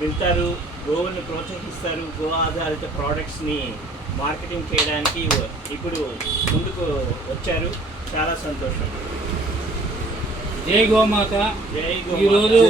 వింటారు గోవుని ప్రోత్సహిస్తారు గో ఆధారిత ప్రోడక్ట్స్ని మార్కెటింగ్ చేయడానికి ఇప్పుడు ముందుకు వచ్చారు. చాలా సంతోషం. జై గోమాత. జై గో ఈరోజు.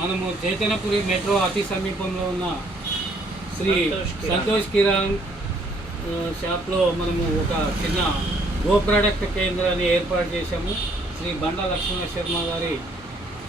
మనము చైతన్యపురి మెట్రో అతి సమీపంలో ఉన్న శ్రీ సంతోష్ కిరాణా. షాప్లో మనము ఒక చిన్న గో ప్రోడక్ట్ కేంద్రాన్ని ఏర్పాటు చేశాము. శ్రీ బండ లక్ష్మణ శర్మ గారి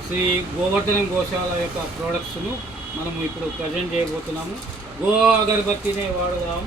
శ్రీ గోవర్ధనం గోశాల యొక్క ప్రోడక్ట్స్ను మనము ఇప్పుడు ప్రజెంట్ చేయబోతున్నాము. గో అగరబత్తినే వాడదాం.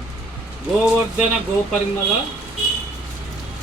గోవర్ధన గోపరిమళ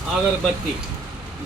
అగరబత్తి.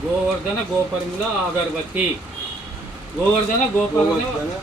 గోవర్ధన గోపరిమళ అగరబత్తి. గోవర్ధన గోపరిమళ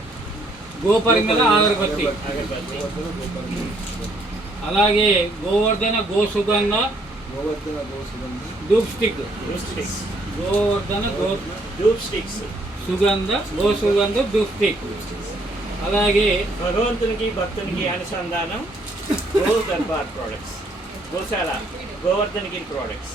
గోపరిమళ అగరబత్తి. అలాగే గోవర్ధన గోసుగంధ గోవర్ధన గోసుగంధ. ధూప్ స్టిక్. ధూప్ స్టిక్స్ గోవర్ధన గో ధూప్ స్టిక్స్. సుగంధ గోసుగంధ ధూప్ స్టిక్ అలాగే భగవంతునికి భక్తునికి అనుసంధానం గో దర్బార్ ప్రోడక్ట్స్ గోశాల గోవర్ధనగిరి ప్రోడక్ట్స్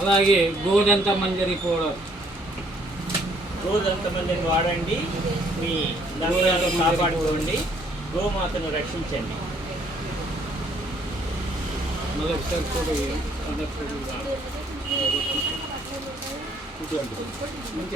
అలాగే గోదంత మంజరి పౌడర్ గోదంతమందిని వాడండి మీ దంతాలను కాపాడుకోండి గోమాతను రక్షించండి. ఫోటో తీయండి.